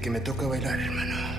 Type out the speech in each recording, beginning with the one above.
Que me toca bailar, hermano.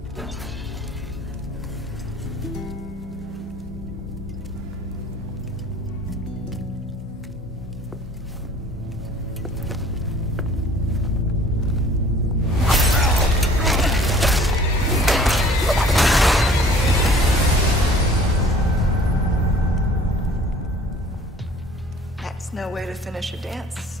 That's no way to finish a dance.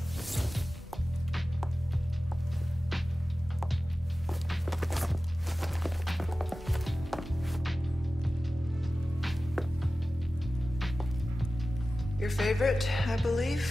Your favorite, I believe?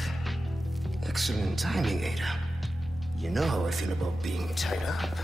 Excellent timing, Ada. You know how I feel about being tied up.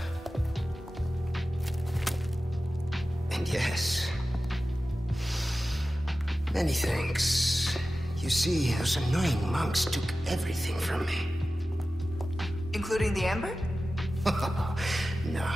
And yes, many thanks. You see, those annoying monks took everything from me. Including the amber? no,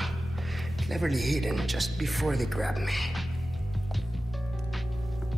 cleverly hidden just before they grabbed me.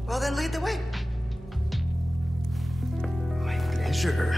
Well, then lead the way. My pleasure.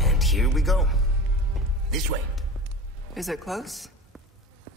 And here we go. This way. Is it close?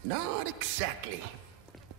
Not exactly,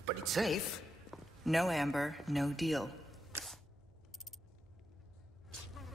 but it's safe. No amber, no deal.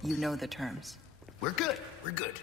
You know the terms. We're good. We're good.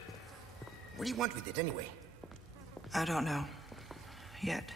What do you want with it anyway? I don't know. Yet.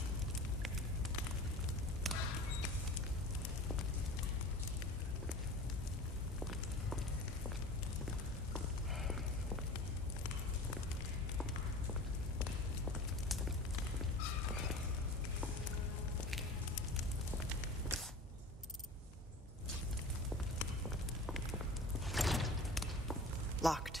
Locked.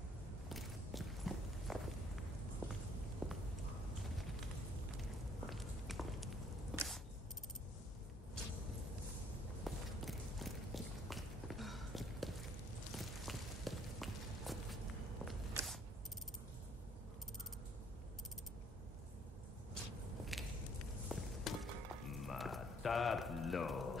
Matadlo.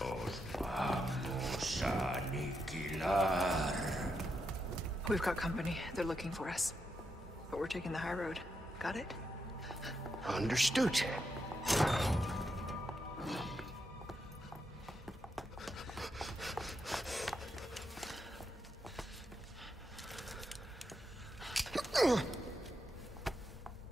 Os vamos a aniquilar. We've got company. They're looking for us. But we're taking the high road. Got it? Understood.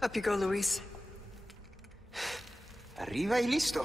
Up you go, Luis. Arriba y listo.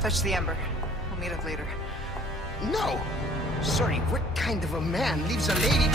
Touch the ember. We'll meet up later. No! Sorry, what kind of a man leaves a lady...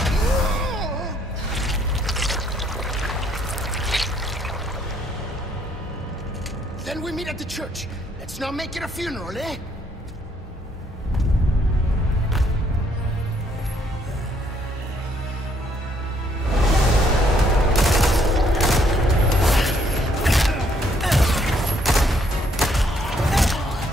Then we meet at the church. Let's not make it a funeral, eh?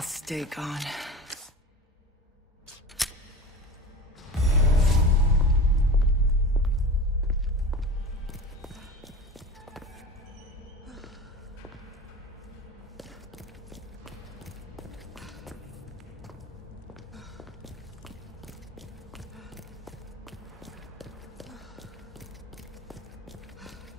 Stay gone.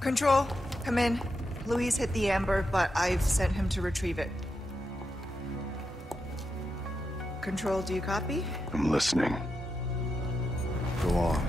Control, come in. Luis hit the amber, but I've sent him to retrieve it. Control, do you copy? I'm listening. Go on.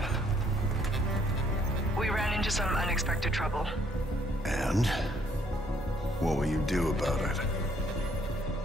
We ran into some unexpected trouble. And? What will you do about it?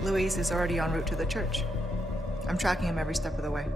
Luis is already en route to the church. I'm tracking him every step of the way.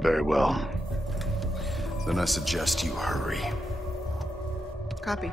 Very well. Then I suggest you hurry. Copy.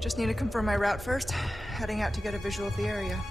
Just need to confirm my route first. Heading out to get a visual of the area.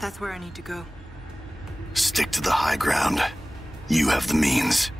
That's where I need to go. Stick to the high ground. You have the means.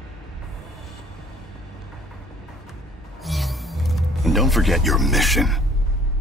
And don't forget your mission.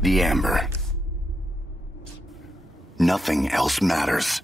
The Amber. Nothing else matters.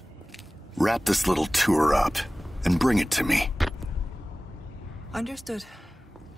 Wrap this little tour up and bring it to me. Understood.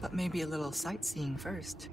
But maybe a little sightseeing first.